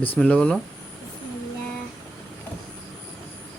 বিসমিল্লা বলো।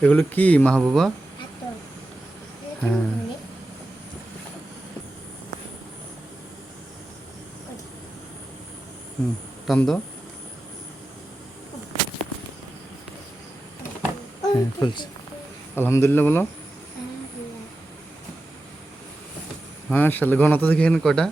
এগুলো কি মাহবুবা? হ্যাঁ। হুম টান দাও। হ্যাঁ খুলছে। আলহামদুলিল্লাহ বলো। হ্যাঁ গণ তো দেখি এখানে নেব?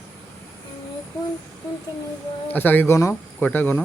আচ্ছা আগে গণ কয়টা গণ?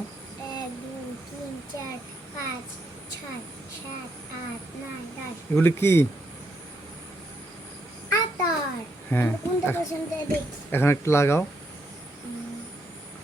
পাঁচ ছয় সাত আট নয় দশ। এগুলি কি? আতর। হ্যাঁ কোনটা পছন্দ দেখি। এখন একটু লাগাও।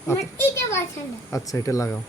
আমার এটা পছন্দ। আচ্ছা এটা লাগাও।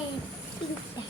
এই পিঙ্কটা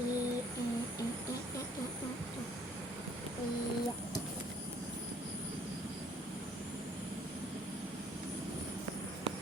এই এই এই এই এই এই এই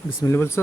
বিসমিল্লা বলছো?